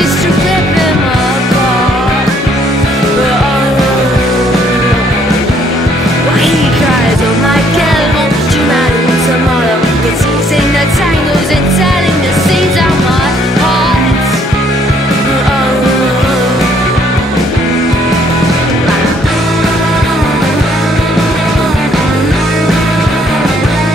is to